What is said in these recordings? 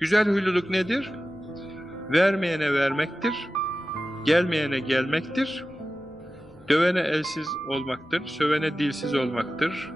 Güzel huyluluk nedir? Vermeyene vermektir, gelmeyene gelmektir, dövene elsiz olmaktır, sövene dilsiz olmaktır,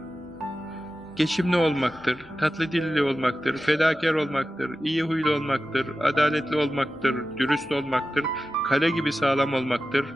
geçimli olmaktır, tatlı dilli olmaktır, fedakar olmaktır, iyi huylu olmaktır, adaletli olmaktır, dürüst olmaktır, kale gibi sağlam olmaktır,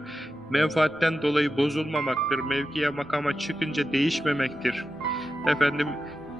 menfaatten dolayı bozulmamaktır, mevkiye makama çıkınca değişmemektir, efendim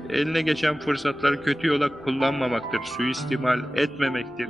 eline geçen fırsatları kötü yola kullanmamaktır, suistimal etmemektir.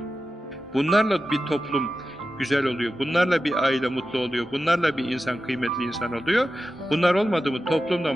Bunlarla bir toplum güzel oluyor, bunlarla bir aile mutlu oluyor, bunlarla bir insan kıymetli insan oluyor. Bunlar olmadı mı toplum da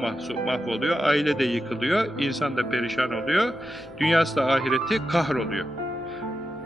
mahvoluyor, aile de yıkılıyor, insan da perişan oluyor, dünyası da ahireti kahroluyor.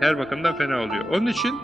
Her bakımdan fena oluyor. Onun için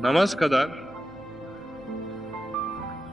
namaz kadar,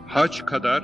hac kadar,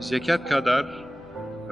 zekat kadar,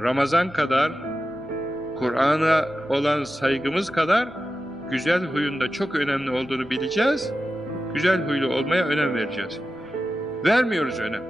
Ramazan kadar, Kur'an'a olan saygımız kadar güzel huyun da çok önemli olduğunu bileceğiz. Güzel huylu olmaya önem vereceğiz. Vermiyoruz önem.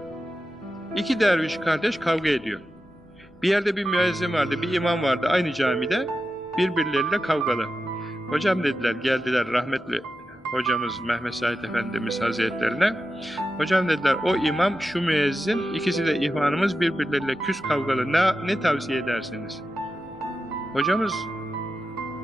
İki derviş kardeş kavga ediyor. Bir yerde bir müezzin vardı, bir imam vardı aynı camide. Birbirleriyle kavgalı. Hocam dediler, geldiler rahmetli hocamız Mehmet Said Efendimiz Hazretlerine. Hocam dediler, o imam, şu müezzin, ikisi de ihvanımız birbirleriyle küs kavgalı. Ne, ne tavsiye edersiniz? Hocamız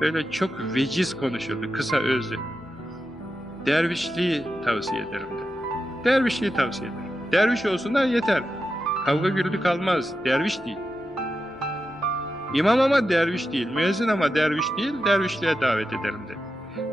böyle çok veciz konuşurdu, kısa özlü. Dervişliği tavsiye ederim dedi. Dervişliği tavsiye ederim. Derviş olsunlar yeter. Kavga gürültü kalmaz. Derviş değil. İmam ama derviş değil. Müezzin ama derviş değil. Dervişliğe davet ederim dedi.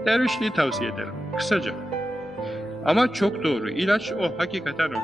Dervişliği tavsiye ederim. Kısaca. Ama çok doğru. İlaç o. Hakikaten o.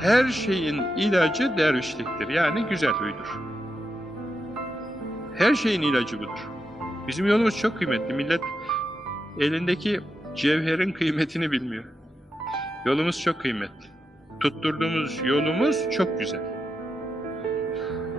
Her şeyin ilacı dervişliktir. Yani güzel huydur. Her şeyin ilacı budur. Bizim yolumuz çok kıymetli. Millet elindeki cevherin kıymetini bilmiyor. Yolumuz çok kıymetli. Tutturduğumuz yolumuz çok güzel.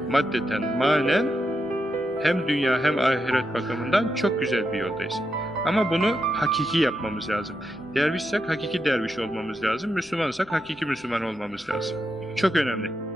Maddeten, manen hem dünya hem ahiret bakımından çok güzel bir yoldayız. Ama bunu hakiki yapmamız lazım. Dervişsek hakiki derviş olmamız lazım. Müslümansak hakiki Müslüman olmamız lazım. Çok önemli.